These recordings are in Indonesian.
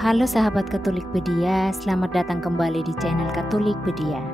Halo sahabat Katolikpedia, selamat datang kembali di channel Katolikpedia.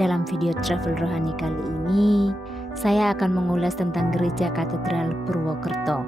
Dalam video travel rohani kali ini, saya akan mengulas tentang Gereja Katedral Purwokerto.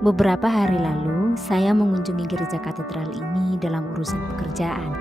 Beberapa hari lalu, saya mengunjungi gereja katedral ini dalam urusan pekerjaan.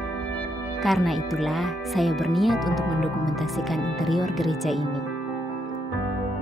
Karena itulah, saya berniat untuk mendokumentasikan interior gereja ini.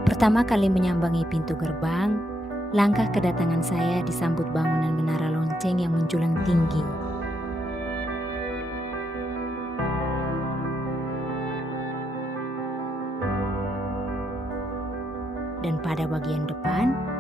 Pertama kali menyambangi pintu gerbang, langkah kedatangan saya disambut bangunan menara lonceng yang menjulang tinggi. Dan pada bagian depan,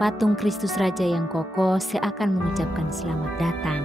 patung Kristus Raja yang kokoh seakan mengucapkan selamat datang.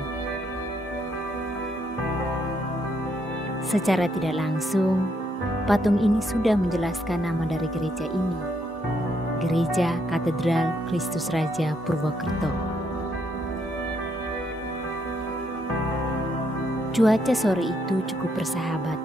Secara tidak langsung, patung ini sudah menjelaskan nama dari gereja ini. Gereja Katedral Kristus Raja Purwokerto. Cuaca sore itu cukup bersahabat.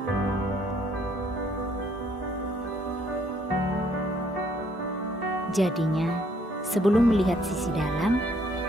Jadinya, Sebelum melihat sisi dalam,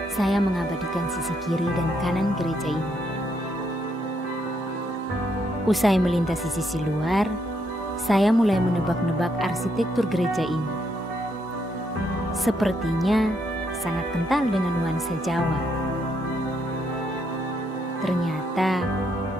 saya mengabadikan sisi kiri dan kanan gereja ini. Usai melintasi sisi luar, saya mulai menebak-nebak arsitektur gereja ini. Sepertinya sangat kental dengan nuansa Jawa. Ternyata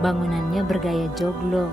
bangunannya bergaya joglo.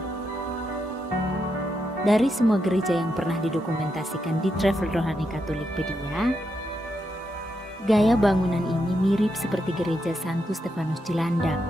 Dari semua gereja yang pernah didokumentasikan di Travel Rohani Katolikpedia, Gaya bangunan ini mirip seperti gereja Santo Stefanus Cilandak.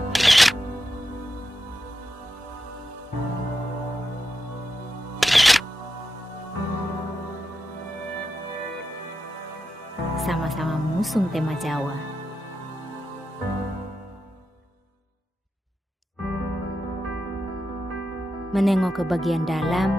Sama-sama mengusung tema Jawa. Menengok ke bagian dalam,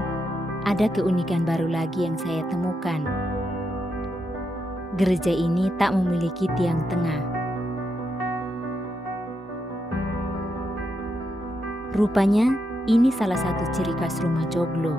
ada keunikan baru lagi yang saya temukan gereja ini tak memiliki tiang tengah. Rupanya, ini salah satu ciri khas rumah joglo.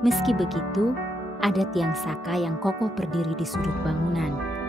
Meski begitu, ada tiang saka yang kokoh berdiri di sudut bangunan.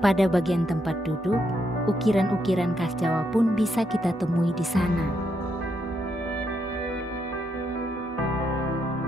Pada bagian tempat duduk, ukiran-ukiran khas Jawa pun bisa kita temui di sana.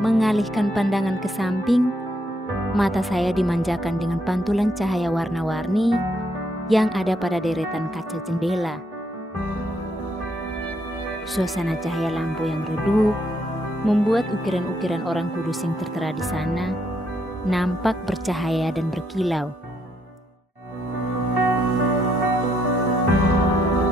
Mengalihkan pandangan ke samping, mata saya dimanjakan dengan pantulan cahaya warna-warni yang ada pada deretan kaca jendela. Suasana cahaya lampu yang redup membuat ukiran-ukiran orang kudus yang tertera di sana nampak bercahaya dan berkilau.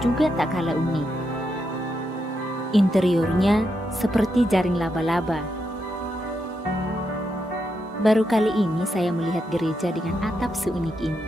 Juga tak kalah unik. Interiornya seperti jaring laba-laba. Baru kali ini saya melihat gereja dengan atap seunik ini.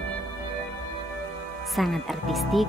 Sangat artistik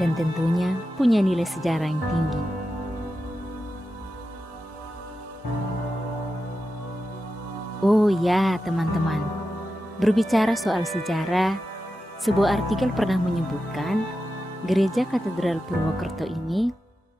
dan tentunya punya nilai sejarah yang tinggi. Oh ya, teman-teman. Berbicara soal sejarah, sebuah artikel pernah menyebutkan gereja katedral Purwokerto ini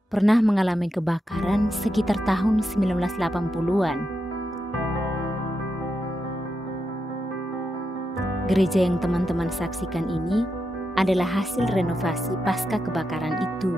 pernah mengalami kebakaran sekitar tahun 1980-an. Gereja yang teman-teman saksikan ini adalah hasil renovasi pasca kebakaran itu.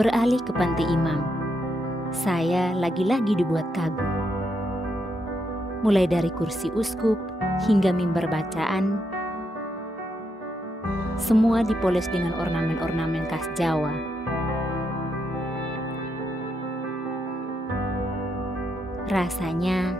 Beralih ke Pantai Imam, saya lagi-lagi dibuat kagum mulai dari kursi uskup hingga mimbar bacaan, semua dipoles dengan ornamen-ornamen khas Jawa. Rasanya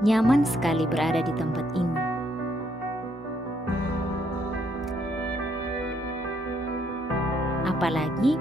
nyaman sekali berada di tempat ini. Apalagi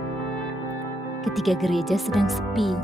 ketika gereja sedang sepi,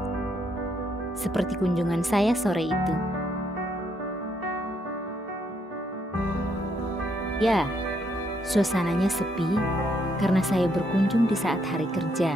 seperti kunjungan saya sore itu. Ya, suasananya sepi karena saya berkunjung di saat hari kerja.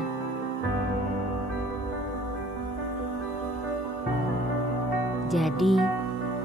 Jadi,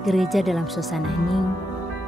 gereja dalam suasana hening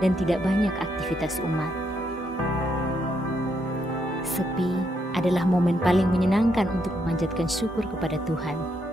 dan tidak banyak aktivitas umat. Sepi adalah momen paling menyenangkan untuk memanjatkan syukur kepada Tuhan.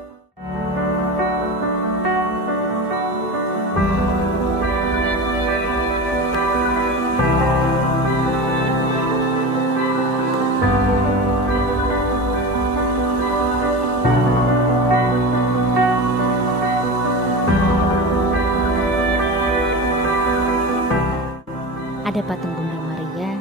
Ada patung Bunda Maria,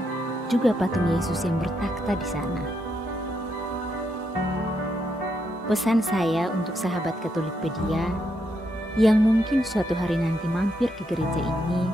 juga patung Yesus yang bertakhta di sana. Pesan saya untuk sahabat Katolikpedia yang mungkin suatu hari nanti mampir ke gereja ini,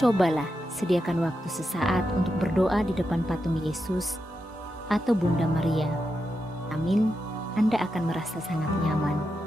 cobalah sediakan waktu sesaat untuk berdoa di depan patung Yesus atau Bunda Maria. Amin, Anda akan merasa sangat nyaman.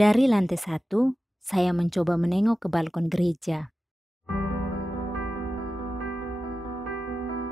Dari lantai satu, saya mencoba menengok ke balkon gereja.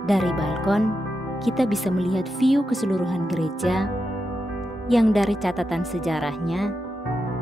Dari balkon, kita bisa melihat view keseluruhan gereja yang dari catatan sejarahnya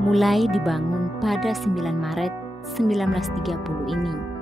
mulai dibangun pada 9 Maret 1930 ini.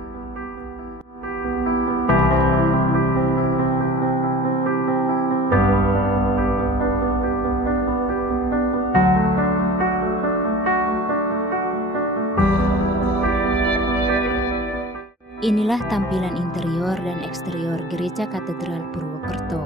Inilah tampilan interior dan eksterior Gereja Katedral Purwokerto.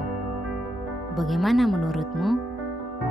Bagaimana menurutmu?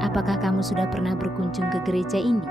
Apakah kamu sudah pernah berkunjung ke gereja ini?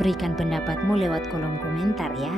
Berikan pendapatmu lewat kolom komentar ya.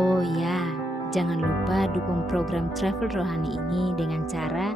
Oh ya, jangan lupa dukung program Travel Rohani ini dengan cara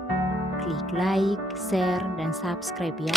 klik like, share, dan subscribe ya.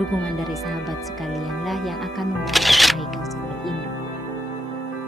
Dukungan dari sahabat sekalianlah yang akan membawa kebaikan seperti ini.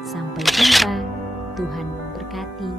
Sampai jumpa, Tuhan memberkati.